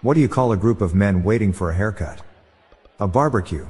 What do you call a group of men waiting for a haircut? A barbecue.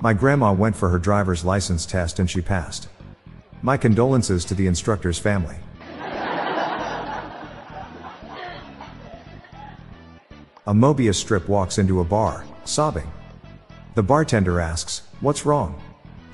My grandma went for her driver's license test and she passed. My condolences to the instructor's family. A Mobius strip walks into a bar, sobbing. The bartender asks, What's wrong?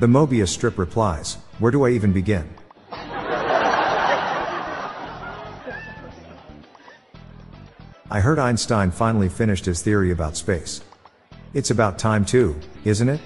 The Mobius strip replies, Where do I even begin? I heard Einstein finally finished his theory about space. It's about time too, isn't it?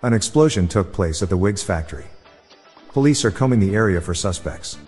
An explosion took place at the Wiggs factory. Police are combing the area for suspects.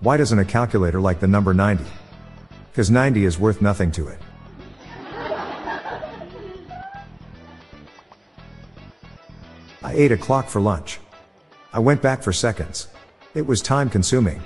Why doesn't a calculator like the number 90? Because 90 is worth nothing to it. I ate a clock for lunch. I went back for seconds. It was time consuming.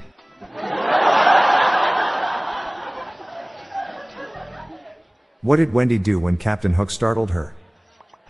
What did Wendy do when Captain Hook startled her?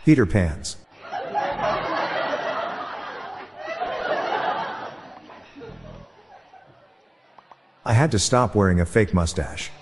Peter Pan's. I had to stop wearing a fake mustache.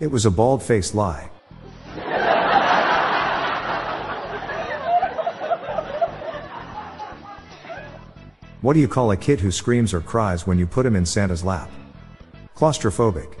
It was a bald faced lie. What do you call a kid who screams or cries when you put him in Santa's lap? Claustrophobic.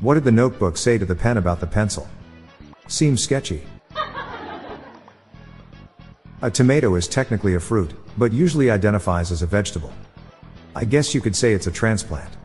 What did the notebook say to the pen about the pencil? Seems sketchy. A tomato is technically a fruit, but usually identifies as a vegetable. I guess you could say it's a transplant.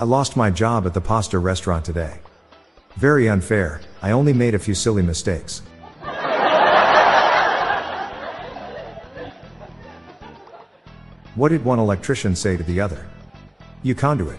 I lost my job at the pasta restaurant today. Very unfair, I only made a few silly mistakes. What did one electrician say to the other? You conduit.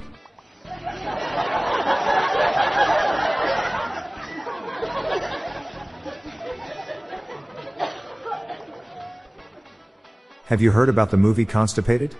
Have you heard about the movie Constipated?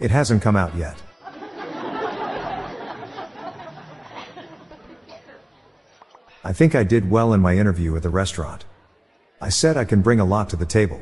It hasn't come out yet. I think I did well in my interview at the restaurant. I said I can bring a lot to the table.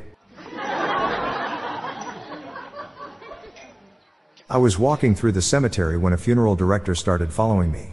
I was walking through the cemetery when a funeral director started following me.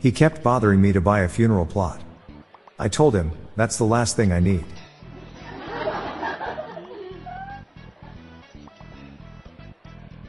He kept bothering me to buy a funeral plot. I told him, that's the last thing I need.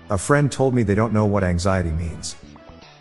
A friend told me they don't know what anxiety means.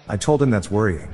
I told him that's worrying.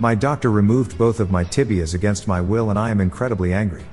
My doctor removed both of my tibias against my will and I am incredibly angry.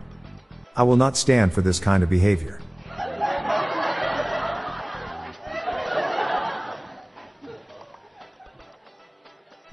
I will not stand for this kind of behavior.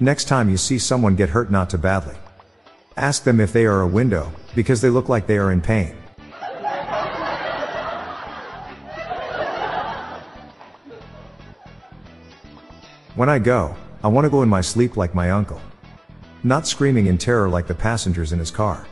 Next time you see someone get hurt not too badly. Ask them if they are a window, because they look like they are in pain. When I go, I want to go in my sleep like my uncle. Not screaming in terror like the passengers in his car.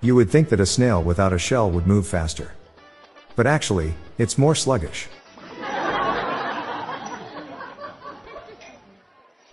You would think that a snail without a shell would move faster. But actually, it's more sluggish.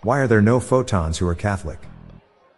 Why are there no photons who are Catholic?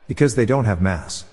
Because they don't have Mass.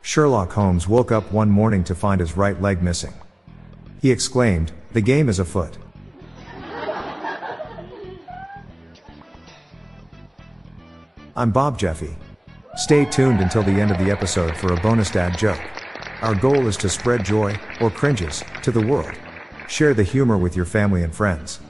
Sherlock Holmes woke up one morning to find his right leg missing. He exclaimed, The game is afoot. I'm Bob Jeffy. Stay tuned until the end of the episode for a bonus dad joke. Our goal is to spread joy, or cringes, to the world. Share the humor with your family and friends.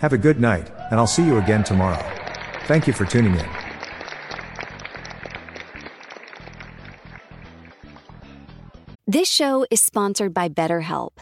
Have a good night, and I'll see you again tomorrow. Thank you for tuning in. This show is sponsored by BetterHelp.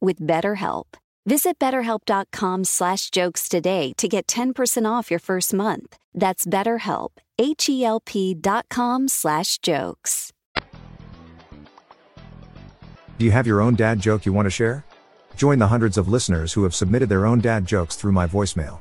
with BetterHelp. Visit betterhelp.com slash jokes today to get 10% off your first month. That's betterhelp, H-E-L-P dot com slash jokes. Do you have your own dad joke you want to share? Join the hundreds of listeners who have submitted their own dad jokes through my voicemail.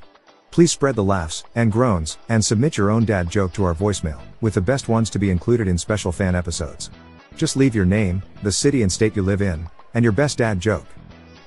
Please spread the laughs and groans and submit your own dad joke to our voicemail, with the best ones to be included in special fan episodes. Just leave your name, the city and state you live in, and your best dad joke.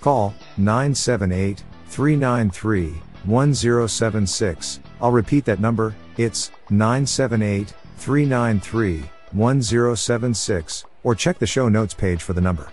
Call 978 393 1076. I'll repeat that number, it's 978 393 1076, or check the show notes page for the number.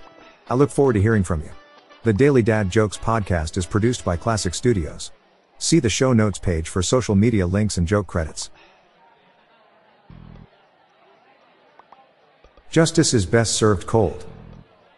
I look forward to hearing from you. The Daily Dad Jokes podcast is produced by Classic Studios. See the show notes page for social media links and joke credits. Justice is best served cold.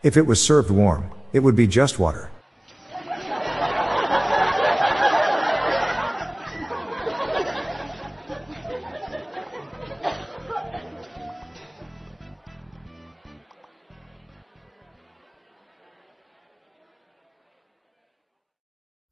If it was served warm, it would be just water.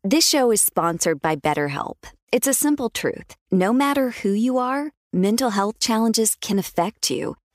This show is sponsored by BetterHelp. It's a simple truth. No matter who you are, mental health challenges can affect you,